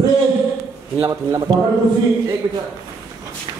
हिलना मत हिलना मत। पकड़ एक मिनट।